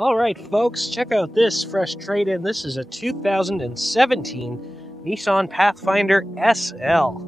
All right, folks, check out this fresh trade in. This is a 2017 Nissan Pathfinder SL.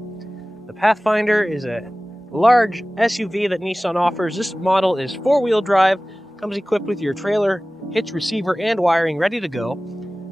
The Pathfinder is a large SUV that Nissan offers. This model is four wheel drive, comes equipped with your trailer, hitch receiver, and wiring ready to go.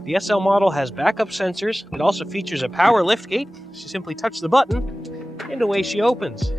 The SL model has backup sensors. It also features a power liftgate. She simply touch the button, and away she opens.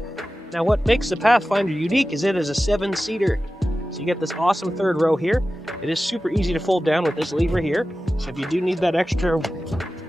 Now, what makes the Pathfinder unique is it is a seven seater. So you get this awesome third row here. It is super easy to fold down with this lever here. So if you do need that extra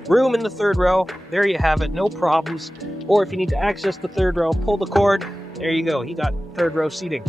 room in the third row, there you have it, no problems. Or if you need to access the third row, pull the cord, there you go, you got third row seating.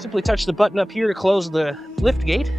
Simply touch the button up here to close the lift gate.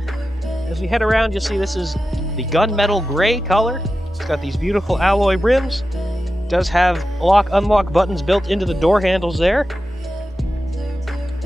As we head around, you'll see this is the gunmetal gray color. It's got these beautiful alloy rims. It does have lock unlock buttons built into the door handles there.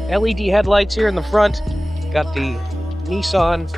LED headlights here in the front. Got the Nissan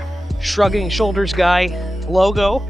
shrugging shoulders guy logo.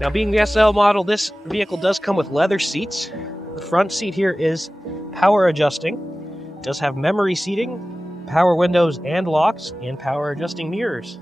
Now, being the SL model, this vehicle does come with leather seats. The front seat here is power adjusting. It does have memory seating, power windows and locks, and power adjusting mirrors.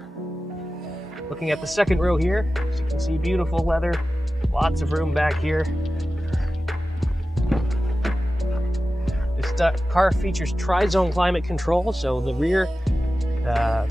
Looking at the second row here, as you can see, beautiful leather, lots of room back here. Car features tri-zone climate control, so the rear uh,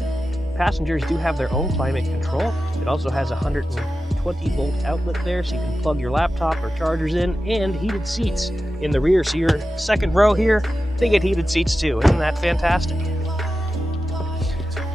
passengers do have their own climate control. It also has a 120 volt outlet there, so you can plug your laptop or chargers in, and heated seats in the rear. So your second row here, they get heated seats too. Isn't that fantastic?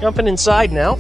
Jumping inside now.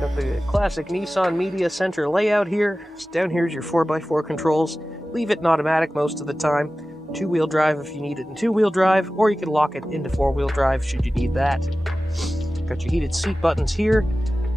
Got the classic Nissan Media Center layout here. Down here is your 4x4 controls. Leave it in automatic most of the time two wheel drive if you need it in two wheel drive, or you can lock it into four wheel drive should you need that. Got your heated seat buttons here,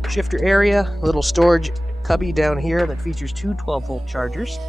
shifter area, little storage cubby down here that features two 12 volt chargers.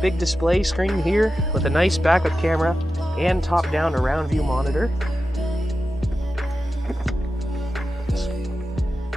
Big display screen here with a nice backup camera and top down around view monitor.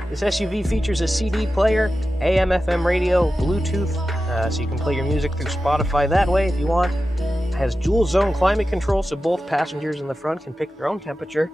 This SUV features a CD player, AM FM radio, Bluetooth, uh, so you can play your music through Spotify that way if you want. Has dual zone climate control, so both passengers in the front can pick their own temperature.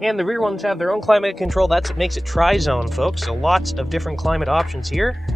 And the rear ones have their own climate control. That's what makes it tri-zone, folks. So lots of different climate options here.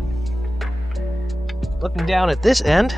Looking down at this end,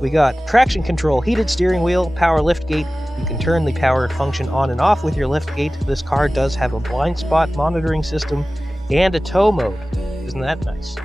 we got traction control, heated steering wheel, power lift gate. You can turn the power function on and off with your lift gate. This car does have a blind spot monitoring system and a tow mode. Isn't that nice?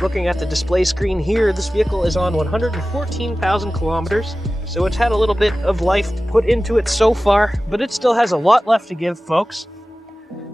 Looking at the display screen here, this vehicle is on 114,000 kilometers, so it's had a little bit of life put into it so far, but it still has a lot left to give, folks.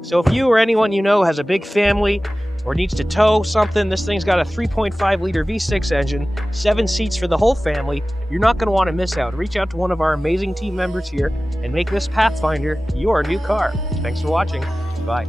So if you or anyone you know has a big family or needs to tow something, this thing's got a 3.5 liter V6 engine, seven seats for the whole family. You're not going to want to miss out. Reach out to one of our amazing team members here and make this Pathfinder your new car. Thanks for watching. Bye.